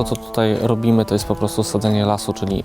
To, co tutaj robimy, to jest po prostu sadzenie lasu, czyli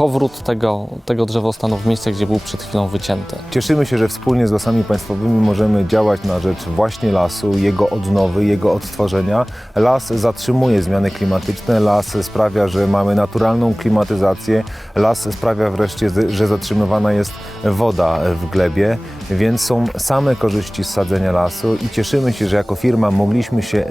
powrót tego, tego drzewostanu w miejsce, gdzie był przed chwilą wycięty. Cieszymy się, że wspólnie z Lasami Państwowymi możemy działać na rzecz właśnie lasu, jego odnowy, jego odtworzenia. Las zatrzymuje zmiany klimatyczne, las sprawia, że mamy naturalną klimatyzację, las sprawia wreszcie, że zatrzymywana jest woda w glebie, więc są same korzyści z sadzenia lasu i cieszymy się, że jako firma mogliśmy się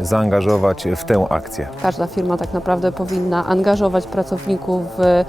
zaangażować w tę akcję. Każda firma tak naprawdę powinna angażować pracowników w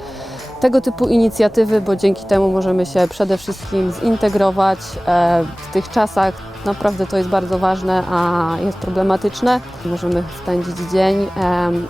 tego typu inicjatywy, bo dzięki temu możemy się przede wszystkim zintegrować. E, W tych czasach naprawdę to jest bardzo ważne, a jest problematyczne. Możemy spędzić dzień,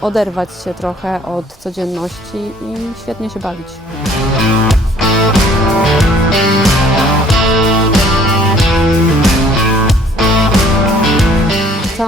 oderwać się trochę od codzienności i świetnie się bawić.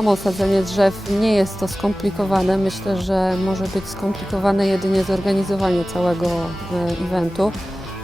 Samo sadzenie drzew nie jest to skomplikowane. Myślę, że może być skomplikowane jedynie zorganizowanie całego e, eventu.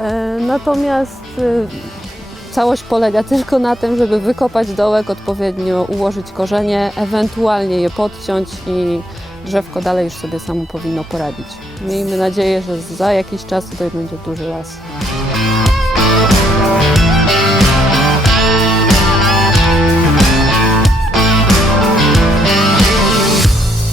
E, Natomiast e, całość polega tylko na tym, żeby wykopać dołek, odpowiednio ułożyć korzenie, ewentualnie je podciąć i drzewko dalej już sobie samo powinno poradzić. Miejmy nadzieję, że za jakiś czas tutaj będzie duży las.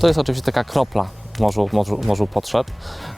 To jest oczywiście taka kropla morzu, morzu, morzu potrzeb.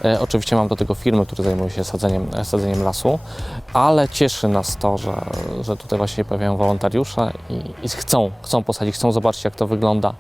E, oczywiście mam do tego firmy, które zajmują się sadzeniem, sadzeniem lasu, ale cieszy nas to, że, że tutaj właśnie pojawiają wolontariusze i, i chcą, chcą posadzić, chcą zobaczyć jak to wygląda.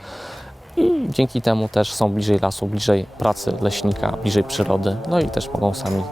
I dzięki temu też są bliżej lasu, bliżej pracy leśnika, bliżej przyrody, no i też mogą sami,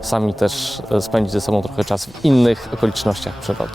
sami też e, spędzić ze sobą trochę czas w innych okolicznościach przyrody.